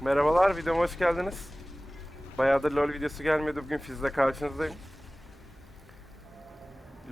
Merhabalar, videoma hoş geldiniz. Bayağıdır LoL videosu gelmiyordu. Bugün Fizz'le karşınızdayım.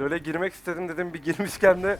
LoL'e girmek istedim dedim. Bir girmişken de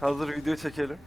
hazır video çekelim.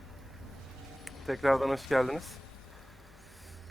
Tekrardan hoş geldiniz.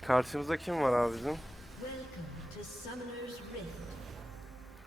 Karşımızda kim var abi bizim? Welcome to Summoner's Rift.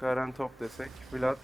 Garen top desek. Vlad.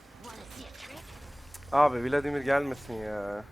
Abi Vladimir gelmesin ya.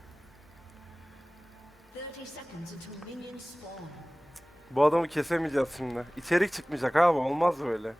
30 seconds until minions spawn. Bu adamı kesemeyeceğiz şimdi. İçerik çıkmayacak abi. Olmaz böyle.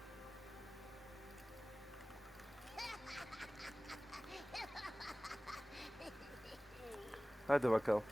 Hadi bakalım.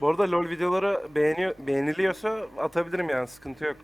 Bu arada LoL videoları beğeniyor, beğeniliyorsa atabilirim yani sıkıntı yok.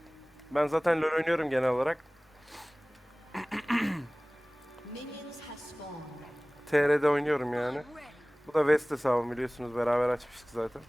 Ben zaten LoL oynuyorum genel olarak. TR'de oynuyorum yani. Bu da West hesabım biliyorsunuz beraber açmıştık zaten.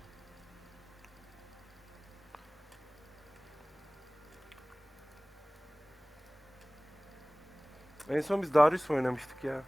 En son biz Darius oynamıştık ya.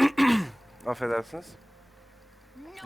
Affedersiniz.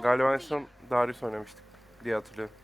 Galiba en son Darius oynamıştık diye hatırlıyorum.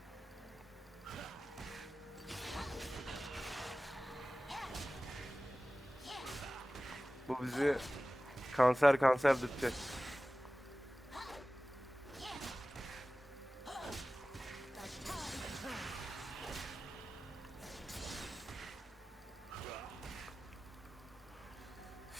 Bu bizi kanser kanser tutacak.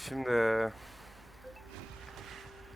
Şimdi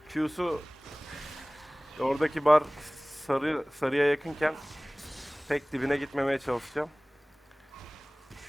Q'su oradaki bar sarı sarıya yakınken pek dibine gitmemeye çalışacağım.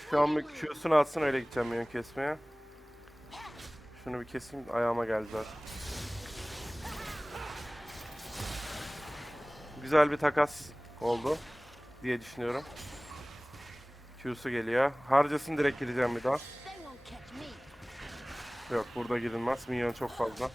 Şu an bir Q'sunu atsın öyle gideceğim minyon kesmeye. Şunu bir keseyim ayağıma geldi. Güzel bir takas oldu diye düşünüyorum. Q'su geliyor. Harcasın direkt gireceğim bir daha. Yok burada girilmez. Minyon çok fazla.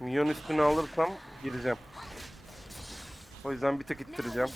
Minyon üstünü alırsam gireceğim. O yüzden bir tık ittireceğim.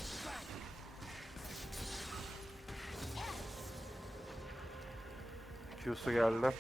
Q'su geldi.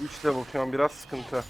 3 level şu an biraz sıkıntı.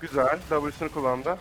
Güzel. W'sunu kullandı.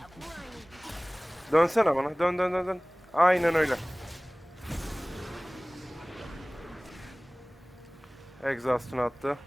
Dönsene bana. Dön dön dön dön. Aynen öyle. Exhaust'unu attı.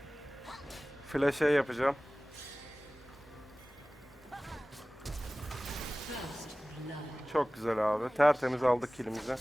Flash'e yapacağım. Çok güzel abi. Tertemiz aldık killimizi.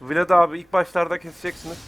Vlad abi ilk başlarda keseceksiniz.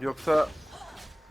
Yoksa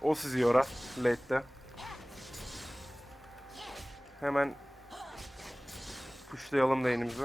o sizi yorar late'de. Hemen pushlayalım lane'imizi.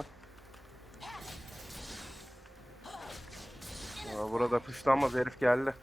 Aa, burada pushlanmaz herif geldi.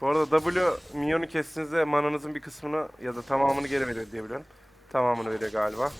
Bu arada W minyonu kestiğinizde mananızın bir kısmını ya da tamamını geri veriyor diye biliyorum. Tamamını veriyor galiba.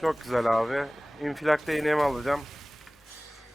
Çok güzel abi. Infilak'ta iğnemi alacağım.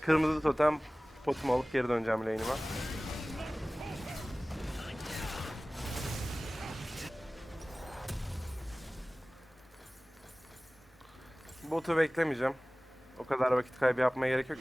Kırmızı totem potumu alıp geri döneceğim lane'ime. Botu beklemeyeceğim. O kadar vakit kaybı yapmaya gerek yok.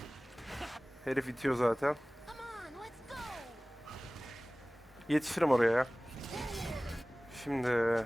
Herif itiyor zaten. Yetişirim oraya ya. Şimdi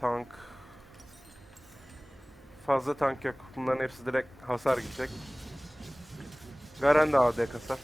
tank. Fazla tank yok. Bunların hepsi direkt hasar gidecek. Garen de AD kasar.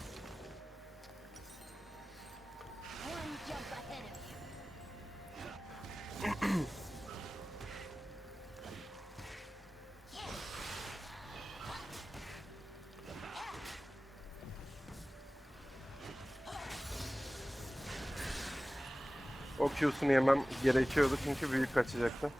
O Q'sunu yemem gerekiyordu çünkü büyük kaçacaktı.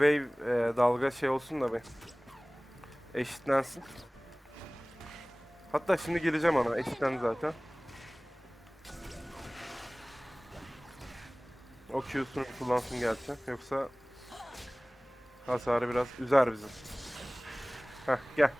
Wave e, dalga şey olsun da bir eşitlensin. Hatta şimdi gireceğim ona eşitlendi zaten. O Q'sunu kullansın gerçi yoksa Hasarı biraz üzer bizi. Heh gel.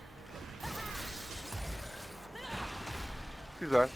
Güzel.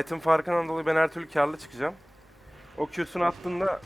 Item farkından dolayı ben her türlü karlı çıkacağım. O Q'sunu attığında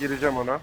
gireceğim ona.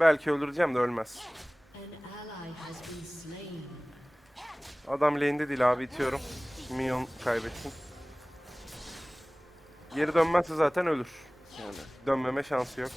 Belki öldüreceğim de ölmez. Adam lane'de değil abi itiyorum. Minyon kaybetsin. Geri dönmezse zaten ölür. Yani dönmeme şansı yok.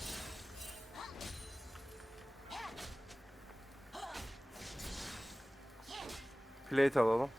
Plate alalım.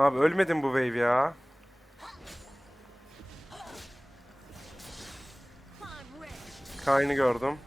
Abi ölmedim bu wave ya. Kayn'ı gördüm.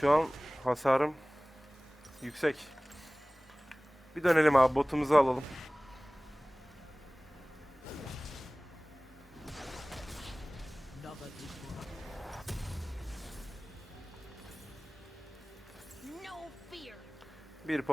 Şu an hasarım yüksek. Bir dönelim abi botumuzu alalım.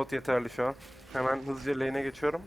Pot yeterli şu an. Hemen hızlıca lane'e geçiyorum.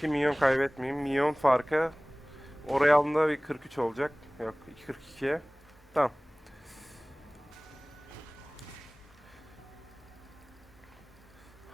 Ki minyon kaybetmeyeyim. Minyon farkı oraya aldığımda bir 43 olacak. Yok 42'ye. Tamam.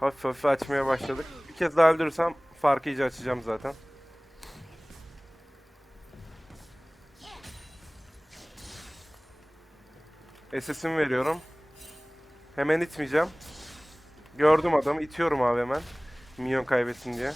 Hafif hafif açmaya başladık. Bir kez daha öldürürsem farkı iyice açacağım zaten. SS'imi veriyorum. Hemen itmeyeceğim. Gördüm adamı. itiyorum abi hemen. Minyon kaybetsin diye.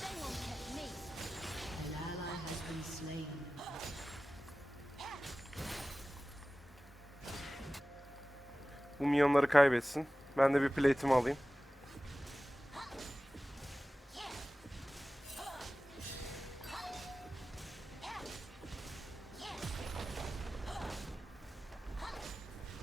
Bu minyonları kaybetsin. Ben de bir plate'imi alayım.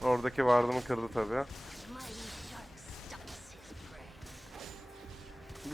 Oradaki vardımı kırdı tabii.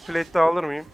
Plate daha alır mıyım?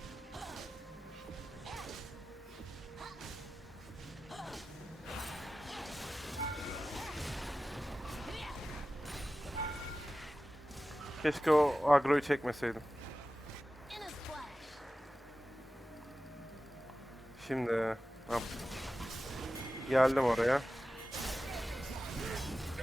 Keşke o agroyu çekmeseydim. Şimdi hop. geldim oraya.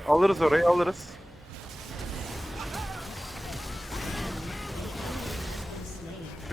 Alırız orayı alırız.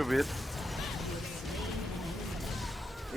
Şu bir.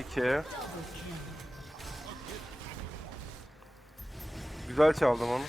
İki. Güzel çaldım onu.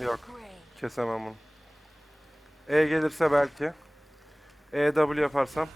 Yok. Kesemem bunu. E gelirse belki. EW yaparsam.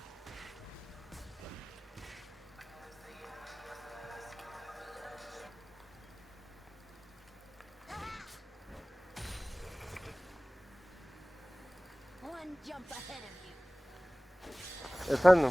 Efendim.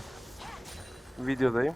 Videodayım.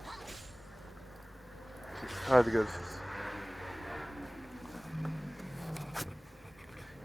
Hadi görüşürüz.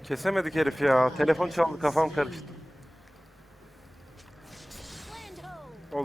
Kesemedik herif ya. Telefon çaldı kafam karıştı.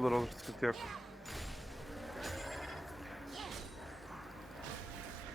Olur olur sıkıntı yok.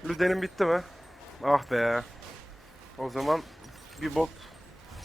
Lüden'in bitti mi? Ah be. O zaman bir bot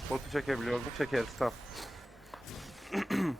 botu çekebiliyoruz mu? Çekeriz tamam.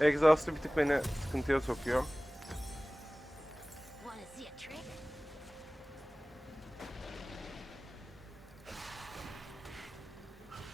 Exhaust'u bir tık beni sıkıntıya sokuyor.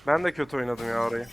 Ben de kötü oynadım ya orayı.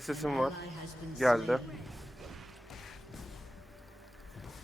SS'im var. Geldi.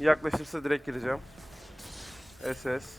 Yaklaşırsa direkt gireceğim. SS.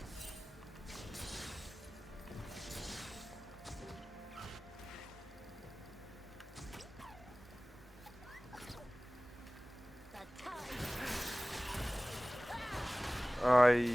Ay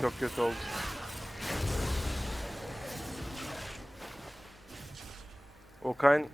çok kötü oldu. Okayn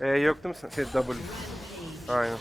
E yok değil mi? Şey W. Aynen.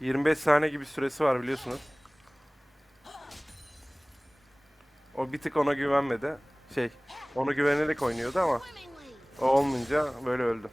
25 saniye gibi süresi var biliyorsunuz. O bir tık ona güvenmedi. Şey, ona güvenerek oynuyordu ama o olmayınca böyle öldü.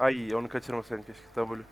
Ay onu kaçırmasaydım keşke W.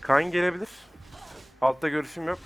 Kayn gelebilir. Altta görüşüm yok.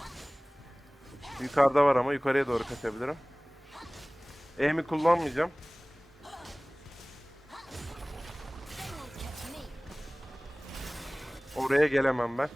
Yukarıda var ama yukarıya doğru kaçabilirim. E'mi kullanmayacağım. Oraya gelemem ben.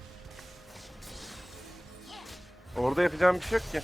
Orada yapacağım bir şey yok ki.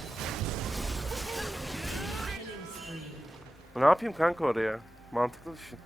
Ne yapayım kanka oraya? Mantıklı düşün.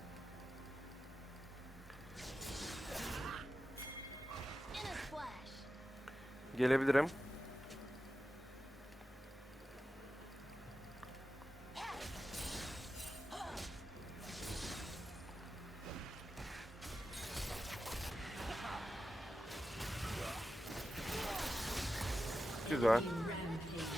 Gelebilirim.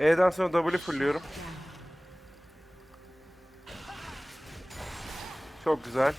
E'den sonra W fulluyorum. Çok güzel.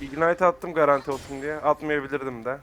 Ignite attım garanti olsun diye. Atmayabilirdim de.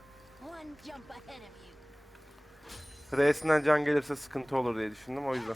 R'sinden can gelirse sıkıntı olur diye düşündüm o yüzden.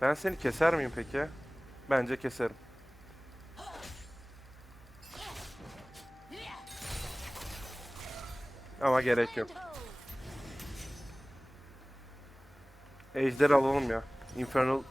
Ben seni keser miyim peki? Bence keserim. Ama gerek yok. Ejder alalım ya. Infernal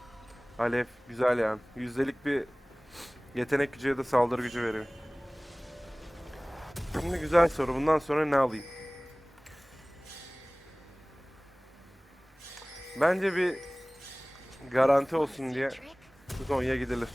Alev güzel yani. Yüzdelik bir yetenek gücü ya da saldırı gücü veriyor. Şimdi güzel soru. Bundan sonra ne alayım? Bence bir garanti olsun diye Trick. Zonya gidilir.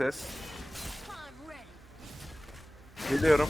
Ready. Geliyorum.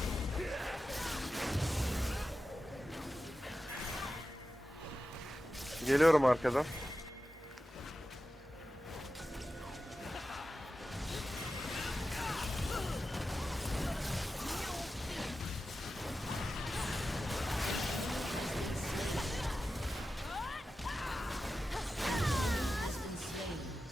Geliyorum arkadan.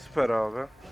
Süper abi.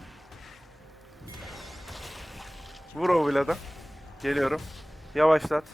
Vur o Vlad'a. Geliyorum. Yavaşlat.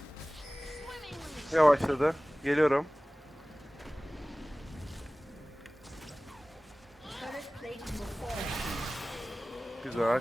Yavaşladı. Geliyorum. Güzel.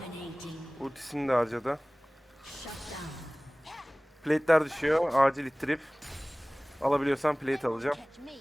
Ultisini de harcadı. Plate'ler düşüyor. Acil ittirip alabiliyorsam plate alacağım. Catch me.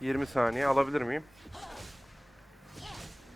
20 saniye alabilir miyim?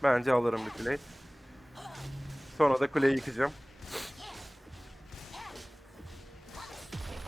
Bence alırım bir plate. Sonra da kuleyi yıkacağım.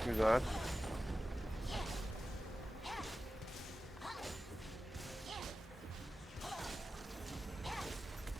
Güzel.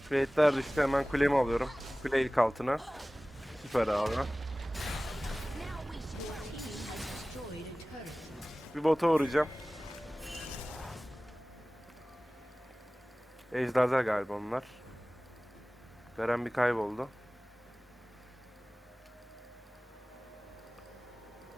Plate'ler düştü hemen kulemi alıyorum. Kule ilk altına. Süper abi. Bir bota vuracağım. Ejderler galiba onlar. Garen bir kayboldu.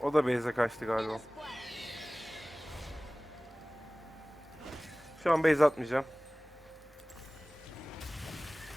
O da base'e kaçtı galiba. Şu an base atmayacağım.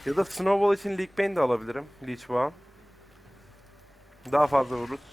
Ya da Snowball için League Bane de alabilirim. Leech Ball. Daha fazla vururuz.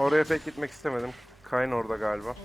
Oraya pek gitmek istemedim. Kayn orada galiba.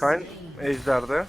Kayn. Ejder'de.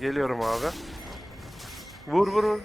Geliyorum abi. Vur vur vur.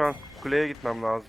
Şu an kuleye gitmem lazım.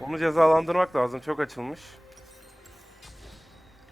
Onu cezalandırmak lazım. Çok açılmış.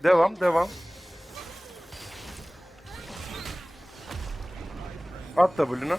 Devam, devam. At W'nu.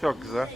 Çok güzel.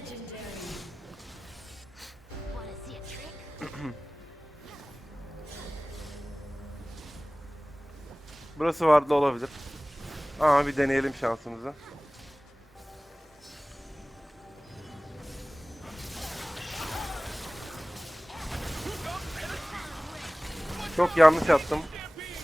Burası vardı olabilir. Ama bir deneyelim şansımızı. Çok yanlış attım.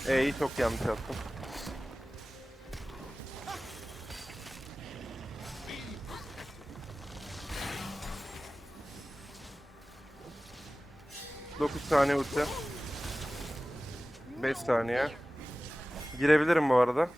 E'yi çok yanlış attım. Dokuz saniye ulti. 5 saniye. Girebilirim bu arada.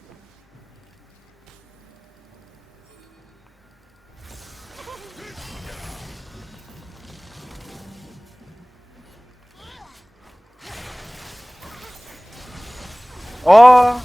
Aa!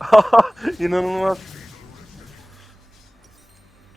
İnanılmaz.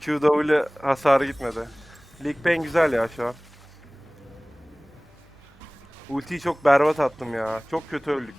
QW hasarı gitmedi. Lig Pain güzel ya şu an. Ultiyi çok berbat attım ya. Çok kötü öldük.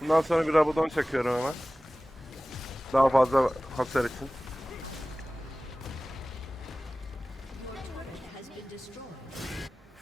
Bundan sonra bir Rabadon çakıyorum hemen. Daha fazla hasar için.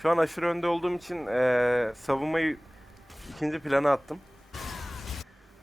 Şu an aşırı önde olduğum için eee, savunmayı ikinci plana attım.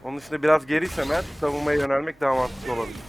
Onun dışında biraz geriysem eğer savunmaya yönelmek daha mantıklı olabilir.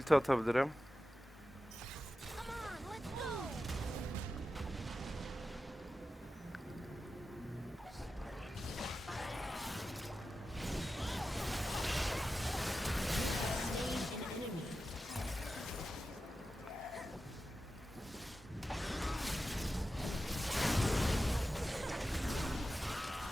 Ulti atabilirim.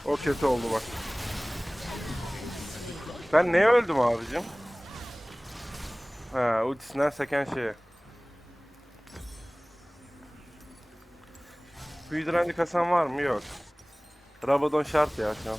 O kötü oldu bak. Ben neye öldüm abicim? Ha, ultisinden seken şeye. Büyü direnci kasan var mı? Yok. Rabadon şart ya şu an.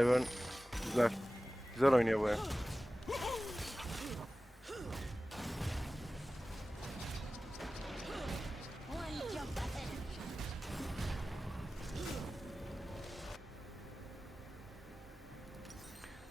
Ivern güzel. Güzel oynuyor bu ya.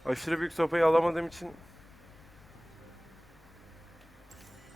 Aşırı büyük sopayı alamadığım için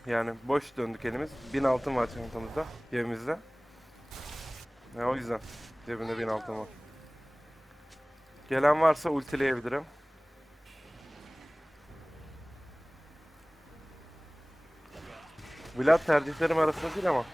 yani boş döndük elimiz. 1000 altın var çantamızda, cebimizde. Ya o yüzden cebimde 1000 altın var. Gelen varsa ultileyebilirim. Vlad tercihlerim arasında değil ama.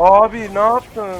Abi ne yaptın?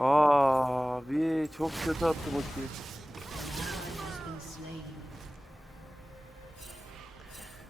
Abi çok kötü attım ultiyi.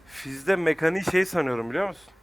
Fizde mekaniği şey sanıyorum biliyor musun?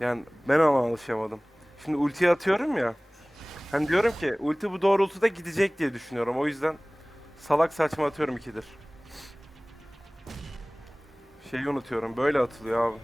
Yani ben ona alışamadım. Şimdi ultiyi atıyorum ya. Hani diyorum ki ulti bu doğrultuda gidecek diye düşünüyorum. O yüzden salak saçma atıyorum ikidir. Şeyi unutuyorum. Böyle atılıyor abi.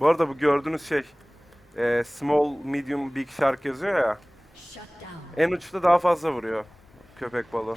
Bu arada bu gördüğünüz şey e, small, medium, big shark yazıyor ya. En uçta daha fazla vuruyor köpek balığı.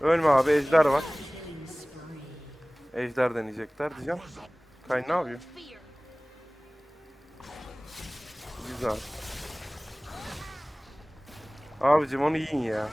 Ölme abi ejder var. Ejder deneyecekler diyeceğim. Kay ne yapıyor? Güzel. Abicim onu yiyin ya.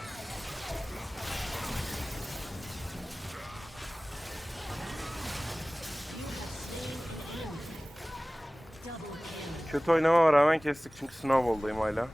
Kötü oynamama rağmen kestik çünkü snowball'dayım hala.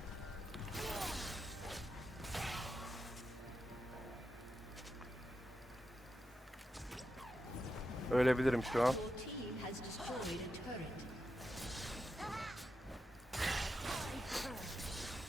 Ölebilirim şu an.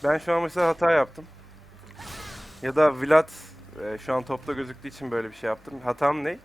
Ben şu an mesela hata yaptım. Ya da Vlad e, şu an topta gözüktüğü için böyle bir şey yaptım. Hatam ne?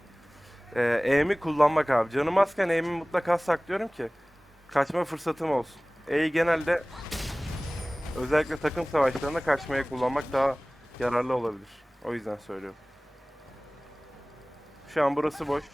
E, E'mi kullanmak abi. Canım azken E'mi mutlaka saklıyorum ki kaçma fırsatım olsun. E'yi genelde özellikle takım savaşlarında kaçmaya kullanmak daha yararlı olabilir. O yüzden söylüyorum. Şu an burası boş.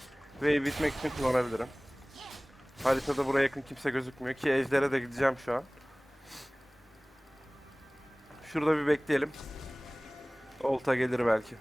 Ve bitmek için kullanabilirim. Haritada buraya yakın kimse gözükmüyor ki Ejder'e de gideceğim şu an. Şurada bir bekleyelim. Olta gelir belki.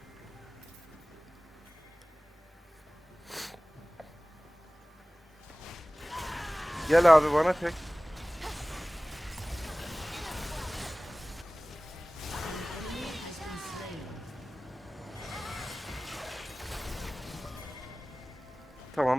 Gel abi bana tek.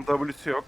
W'si yok.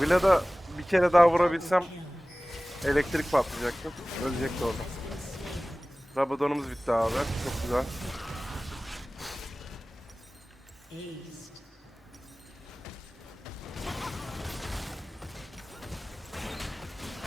Villa'da bir kere daha vurabilsem elektrik patlayacaktı. Ölecekti orada. Rabadonumuz bitti abi. Çok güzel.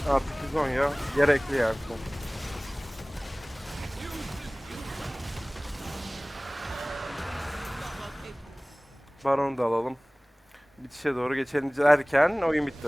Artık Zonya gerekli yani. Baron'u da alalım. Bitişe doğru geçelim derken oyun bitti.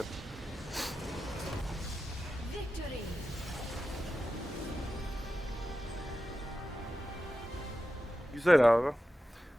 Güzel abi.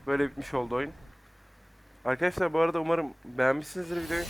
Böyle bitmiş oldu oyun. Arkadaşlar bu arada umarım beğenmişsinizdir videoyu.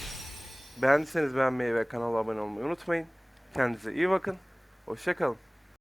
Beğendiyseniz beğenmeyi ve kanala abone olmayı unutmayın. Kendinize iyi bakın. Hoşçakalın.